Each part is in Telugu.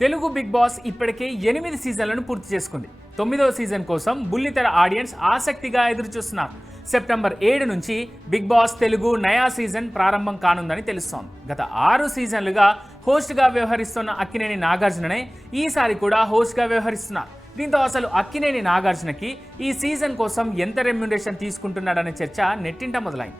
తెలుగు బిగ్ బాస్ ఇప్పటికే ఎనిమిది సీజన్లను పూర్తి చేసుకుంది. తొమ్మిదవ సీజన్ కోసం బుల్లితెర ఆడియన్స్ ఆసక్తిగా ఎదురుచూస్తున్నారు సెప్టెంబర్ ఏడు నుంచి బిగ్ బాస్ తెలుగు నయా సీజన్ ప్రారంభం కానుందని తెలుస్తోంది. గత ఆరు సీజన్లుగా హోస్ట్గా వ్యవహరిస్తున్న అక్కినేని నాగార్జుననే ఈసారి కూడా హోస్ట్గా వ్యవహరిస్తున్నారు. దీంతో అసలు అక్కినేని నాగార్జునకి ఈ సీజన్ కోసం ఎంత రెమ్యునరేషన్ తీసుకుంటున్నాడనే చర్చ నెట్టింట మొదలైంది.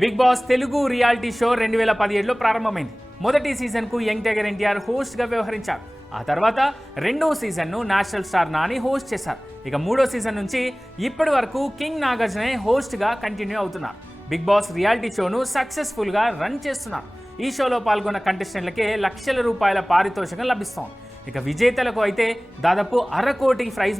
Big Boss Telugu reality show రెండు వేల పదిహేడులో ప్రారంభమైంది. మొదటి సీజన్కు యంగ్ టైగర్ ఎన్టీఆర్ హోస్ట్గా వ్యవహరించారు. ఆ తర్వాత రెండో సీజన్ను నేషనల్ స్టార్ నాని హోస్ట్ చేశారు. ఇక మూడో సీజన్ నుంచి ఇప్పటి వరకు కింగ్ నాగార్జునే హోస్ట్గా కంటిన్యూ అవుతున్నారు. బిగ్ బాస్ రియాలిటీ షోను సక్సెస్ఫుల్గా రన్ చేస్తున్నారు. ఈ షోలో పాల్గొన్న కంటెస్టెంట్లకే లక్షల రూపాయల పారితోషికం లభిస్తోంది. ఇక విజేతలకు అయితే దాదాపు అరకోటి ప్రైజ్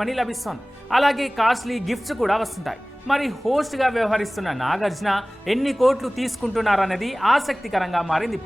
మనీ లభిస్తోంది. అలాగే కాస్ట్లీ గిఫ్ట్స్ కూడా వస్తుంటాయి. మరి హోస్ట్గా వ్యవహరిస్తున్న నాగార్జున ఎన్ని కోట్లు తీసుకుంటున్నారన్నది ఆసక్తికరంగా మారింది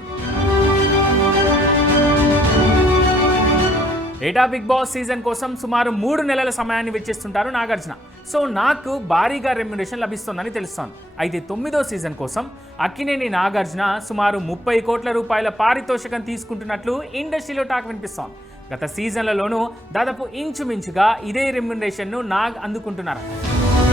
ఏటా బిగ్ బాస్ సీజన్ కోసం సుమారు మూడు నెలల సమయాన్ని వెచ్చిస్తుంటారు నాగార్జున. సో నాకు భారీగా రెమ్యునేషన్ లభిస్తోందని తెలుస్తోంది. అయితే తొమ్మిదో సీజన్ కోసం అక్కినేని నాగార్జున సుమారు ముప్పై కోట్ల రూపాయల పారితోషికం తీసుకుంటున్నట్లు ఇండస్ట్రీలో టాక్ వినిపిస్తోంది. గత సీజన్లలోనూ దాదాపు ఇంచుమించుగా ఇదే రెమ్యునరేషన్ను నాగ్ అందుకుంటున్నారు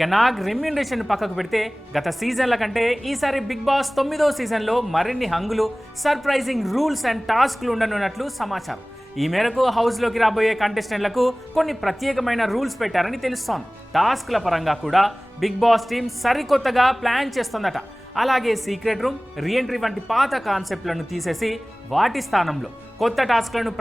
ఇక నాగ్ రెమ్యూనరేషన్ పక్కకు పెడితే గత సీజన్ల కంటే ఈసారి బిగ్ బాస్ తొమ్మిదో సీజన్లో మరిన్ని హంగులు సర్ప్రైజింగ్ రూల్స్ అండ్ టాస్క్లు ఉండనున్నట్లు సమాచారం. ఈ మేరకు హౌస్లోకి రాబోయే కంటెస్టెంట్లకు కొన్ని ప్రత్యేకమైన రూల్స్ పెట్టారని తెలుస్తోంది. టాస్క్ల పరంగా కూడా బిగ్ బాస్ టీం సరికొత్తగా ప్లాన్ చేస్తోందట. అలాగే సీక్రెట్ రూమ్ రీఎంట్రీ వంటి పాత కాన్సెప్ట్లను తీసేసి వాటి స్థానంలో కొత్త టాస్క్లను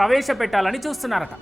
ప్రవేశపెట్టాలని చూస్తున్నారట.